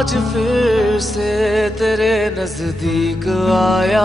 आज फिर से तेरे नज़दीक आया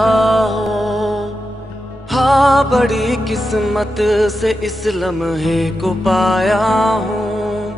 हूँ। हाँ बड़ी किस्मत से इस लम्हे को पाया हूँ।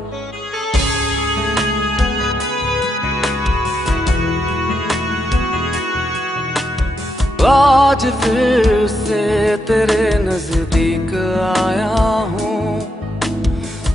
आज फिर से तेरे नज़दीक आया हूँ।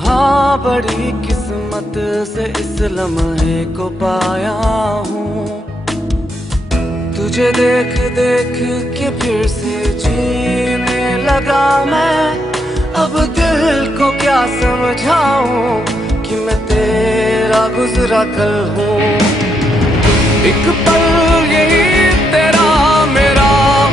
हाँ बड़ी किस्मत से इस लम्हे को पाया हूँ। तुझे देख देख के फिर से जीने लगा मैं। अब दिल को क्या समझाऊं कि मैं तेरा गुजरा कल हूँ। एक पल